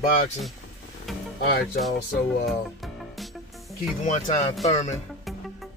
boxing. All right, y'all. So uh, Keith one time Thurman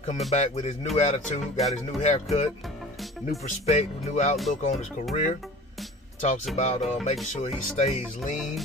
coming back with his new attitude, got his new haircut, new perspective, new outlook on his career. Talks about uh, making sure he stays lean,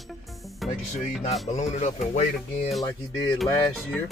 making sure he's not ballooning up in weight again like he did last year,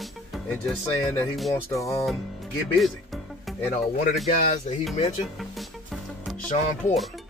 and just saying that he wants to um, get busy. And uh, one of the guys that he mentioned, Shawn Porter.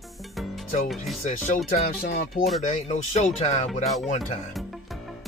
So he says, Showtime Shawn Porter, there ain't no Showtime without one time.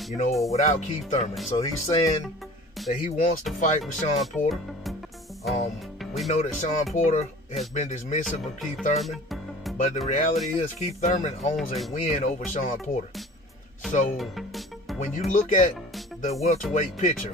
You know, or without Keith Thurman. So he's saying that he wants to fight with Shawn Porter. Um, we know that Shawn Porter has been dismissive of Keith Thurman, but the reality is Keith Thurman owns a win over Shawn Porter. So when you look at the welterweight picture,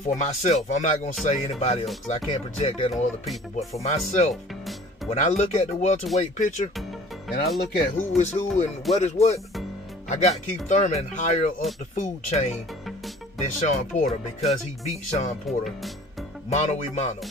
for myself, I'm not gonna say anybody else because I can't project that on other people. But for myself, when I look at the welterweight picture and I look at who is who and what is what, I got Keith Thurman higher up the food chain than Shawn Porter because he beat Shawn Porter mano a mano.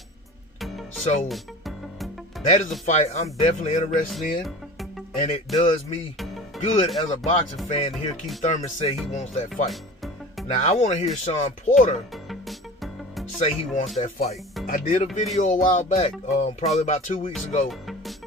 So that is a fight I'm definitely interested in, and it does me good as a boxing fan to hear Keith Thurman say he wants that fight. Now I want to hear Shawn Porter say he wants that fight. I did a video a while back, um, probably about two weeks ago,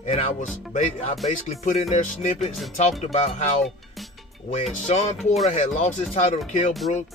and I was ba- I basically put in there snippets and talked about how when Shawn Porter had lost his title to Kell Brook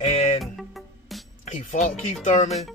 and he fought Keith Thurman,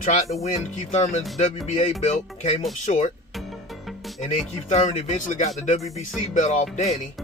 tried to win Keith Thurman's WBA belt, came up short, and then Keith Thurman eventually got the WBC belt off Danny.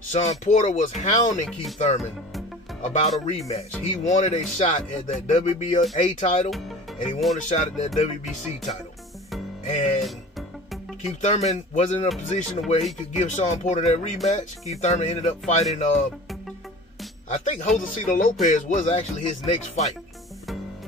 Shawn Porter was hounding Keith Thurman about a rematch. He wanted a shot at that WBA title and he wanted a shot at that WBC title. And Keith Thurman wasn't in a position where he could give Shawn Porter that rematch. Keith Thurman ended up fighting uh I think Josesito Lopez was actually his next fight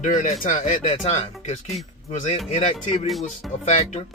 during that time at that time because Keith was in inactivity was a factor.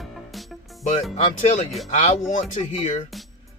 But I'm telling you, I want to hear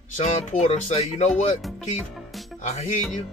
Shawn Porter say, you know what, Keith, I hear you.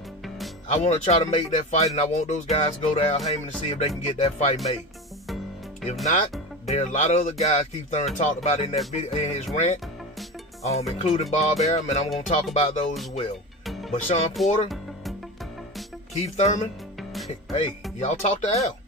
I want to try to make that fight, and I want those guys to go to Al Haymon to see if they can get that fight made. If not, there are a lot of other guys Keith Thurman talked about in that video in his rant, um, including Bob Arum, and I'm going to talk about those as well. But Shawn Porter, Keith Thurman, hey, y'all talk to Al.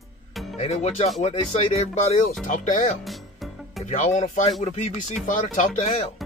Ain't it what y'all what they say to everybody else? Talk to Al. If y'all want to fight with a PBC fighter, talk to Al.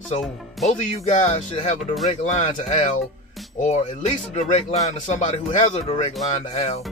So both of you guys should have a direct line to Al or at least a direct line to somebody who has a direct line to Al,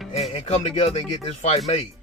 and, and come together and get this fight made.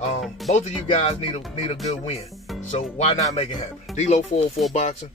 Um, both of you guys need a need a good win, so why not make it happen? D'Lo 404 Boxing.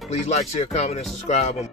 Please like, share, comment, and subscribe.